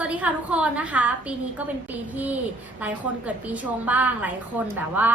สวัสดีค่ะทุกคนนะคะ ปีนี้ก็เป็นปีที่หลายคนเกิดปีชงบ้าง หลายคนแบบว่า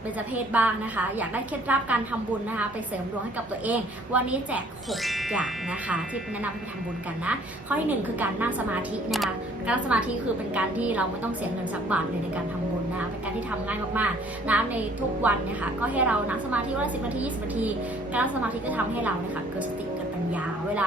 เป็นเจเพศบ้างนะคะ อยากได้เคล็ดลับการทำบุญนะคะ ไปเสริมดวงให้กับตัวเอง วันนี้แจก 6 อย่างนะคะ ที่แนะนำให้ไปทำบุญกันนะ ข้อที่ 1 คือการนั่งสมาธินะคะการนั่งสมาธิคือเป็นการที่เราไม่ต้องเสียเงินสักบาทเลยในการทำบุญนะคะเป็นการที่ทำง่ายมากๆนะในทุกวันเนี่ยค่ะก็ให้เรานั่งสมาธิวันละสินาที20นาที การนั่งสมาธิก็ทำให้เราเนี่ยค่ะเกิดสติเกิดปัญญาเวลา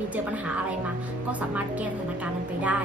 มีเจอปัญหาอะไรมา ก็สามารถแก้สถานการณ์นั้นไปได้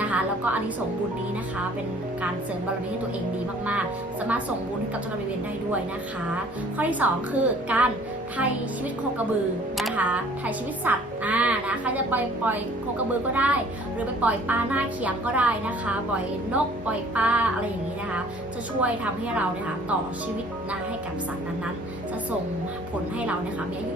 นะคะ แล้วก็อันนี้ส่งบุญนี้นะคะ เป็นการเสริมบารมีให้ตัวเองดีมากๆ สามารถส่งบุญให้กับเจ้ากรรมนายเวรได้ด้วยนะคะ ข้อที่ 2 คือการ ไทยชีวิตโคกระบือนะคะไทยชีวิตสัตว์อ่านะครจะปล่อยปล่อยโคกระบือก็ได้ หรือไปปล่อยปลาหน้าเขียงก็ได้นะคะ ปล่อยนกปล่อยปลาอะไรอย่างนี้นะคะ จะช่วยทำให้เราเนี่ยค่ะต่อชีวิตนะให้กับสัตว์นั้นๆจะส่งผลให้เราเนี่ยค่ะมีอายุ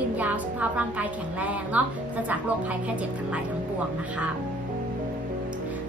ยืนยาวสุขภาพร่างกายแข็งแรงเนาะจะจากโรคภัยแค่เจ็บทั้งหลายทั้งปวงนะคะ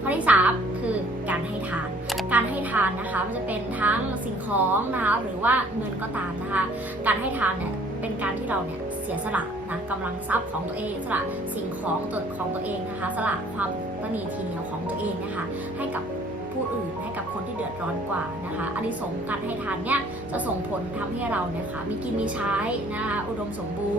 ข้อที่ 3 คือการให้ทาน การให้ทานนะคะมันจะเป็นทั้งสิ่งของนะคะหรือว่าเงินก็ตามนะคะ การให้ทานเนี่ย เป็นการที่เราเนี่ยเสียสละนะกำลังทรัพย์ของตัวเองสละสิ่งของตัวของตัวเองนะคะ สละความประณีทีเหนียวของตัวเองนะคะ ให้กับผู้อื่นให้กับคนที่เดือดร้อนกว่านะคะอันนี้สงการให้ทานเนี่ยจะส่งผลทำให้เราเนี่ยค่ะมีกินมีใช้นะคะอุดมสมบู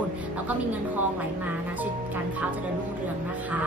รณ์ แล้วก็มีเงินทองไหลมานะชีวิตการค้าจะเดินรุ่งเรืองนะคะ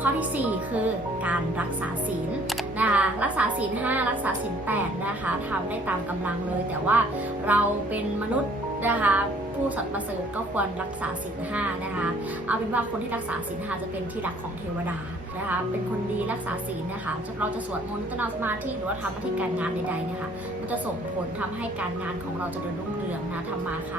ข้อทีสี่4 คือการรักษาศีล นะคะรักษาศีล5รักษาศีล8นะคะทำได้ตามกำลังเลย แต่ว่าเราเป็นมนุษย์นะคะผู้สัตว์ประเสริฐก็ควรรักษาศีล5นะคะเอาเป็นว่าคนที่รักษาศีล5จะเป็นที่รักของเทวดานะคะเป็นคนดีรักษาศีลเนะคะเราจะสวดมนต์จะนั่งสมาธิหรือว่าทำหน้าที่การงานใดๆเนี่ยค่ะมันจะส่งผลทำให้การงานของเราจะเดินรุ่งเรืองนะทำมาค้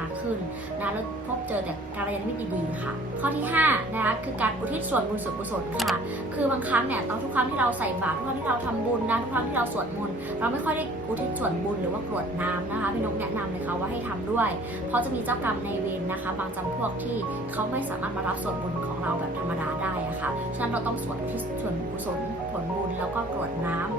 าขึ้นนะแล้วพบเจอแต่การเรียนมิตดีๆค่ะ ข้อที่5นะคะคือการอุทิศส่วนบุญส่วนกุศลค่ะ คือบางครั้งเนี่ยตอนทุกครั้งที่เราใส่บาตรทุกครั้งที่เราททำบุญนะทุกครั้งที่เราสวดมนต์เราไม่ค่อยได้อุทิศส่วนบุญหรือว่ากรวดน้ำนะคะพี่นกแนะนำเลยค่ะว่าให้ทำด้วย เพราะจะมีเจ้ากรรมในเวรนะคะ บางจำพวกที่เขาไม่สามารถมารับส่วนบุญของเราแบบธรรมดาได้อะค่ะฉะนั้นเราต้องสวดอุทิศส่วนกุศลผลบุญแล้วก็กรวดน้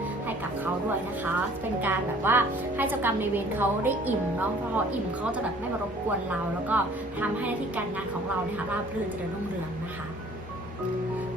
ำให้กับเขาด้วยนะคะ เป็นการแบบว่าให้เจ้ากรรมในเวรเขาได้อิ่มเนาะเพออิ่มเขาจะแบบไม่มารบกวนเรา แล้วก็ทำให้หน้าที่การงานของเราเนี่ยค่ะราบรื่นเจริญรุ่งเรืองนะคะ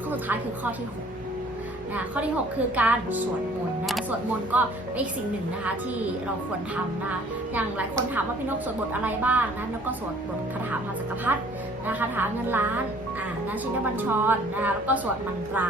ข้อสุดท้ายคือข้อที่ 6 นะข้อที่ 6 คือการสวดมนต์นะคะสวดมนต์ก็เป็นอีกสิ่งหนึ่งนะคะที่เราควรทำนะคะอย่างหลายคนถามว่าพี่นกสวดบทอะไรบ้างนะแล้วก็สวดบทคาถาพาจักรพรรดินะคาถาเงินล้านอ่านะชินบัญชรนะคะแล้วก็สวดมันตรา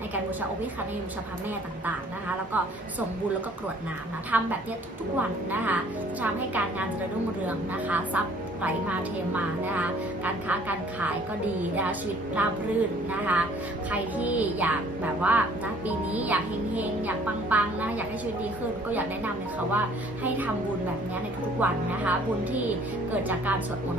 ในการบูชาองค์วิคเนศบูชาพระแม่ต่างๆนะคะแล้วก็ส่งบุญแล้วก็กรวดน้ำนะทำแบบนี้ทุกๆวันนะคะจะทำให้การงานเจริญรุ่งเรืองนะคะทรัพย์ไหลมาเทมานะคะการค้าการขายก็ดีนะคะชีวิตราบรื่นนะคะใครที่อยากแบบว่านะ ปีนี้อยากเฮงๆ อยากปังๆนะ อยากให้ชีวิตดีขึ้น ก็อยากแนะนำเลยค่ะว่าให้ทำบุญแบบนี้ในทุกๆวันนะคะ บุญที่เกิดจากการสวดมนต์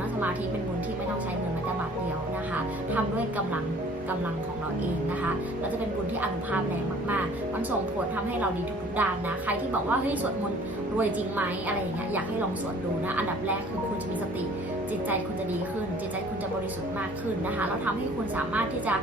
นั่งสมาธิเป็นบุญที่ไม่ต้องใช้เงินแม้แต่บาทเดียวนะคะทำด้วยกำลังกำลังของเราเองนะคะแล้วจะเป็นบุญที่อนุภาพแรงมากๆ มันส่งผลทำให้เราดีทุกๆด้านนะ ใครที่บอกว่าเฮ้ยสวดมนต์รวยจริงไหมอะไรอย่างเงี้ย อยากให้ลองสวดดูนะ อันดับแรกคือคุณจะมีสติ จิตใจคุณจะดีขึ้น จิตใจคุณจะบริสุทธิ์มากขึ้นนะคะ แล้วทำให้คุณสามารถที่จะ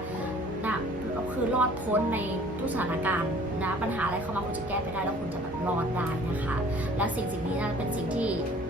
นะ คือรอดพ้นในทุกสถานการณ์นะปัญหาอะไรเข้ามาคุณจะแก้ไปได้แล้วคุณจะแบบรอดได้นะคะ และสิ่งสิ่งนี้นะเป็นสิ่งที่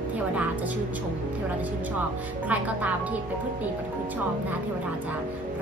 เทวดาจะชื่นชม เทวดาจะชื่นชอบ ใครก็ตามที่ไปพฤติดีปฏิพฤติชอบนะ เทวดาจะ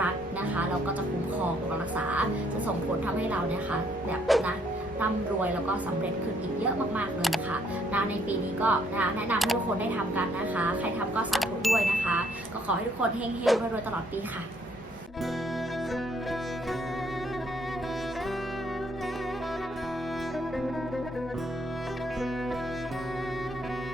รักนะคะแล้วก็จะคุ้มครองปกรักษา จะส่งผลทำให้เราเนี่ยค่ะแบบนะร่ำรวยแล้วก็สำเร็จขึ้นอีกเยอะมากๆเลยค่ะนะในปีนี้ก็นะแนะนำให้ทุกคนได้ทำกันนะคะ ใครทำก็สาธุด้วยนะคะ ก็ขอให้ทุกคนเฮงๆรวยๆตลอดปีค่ะ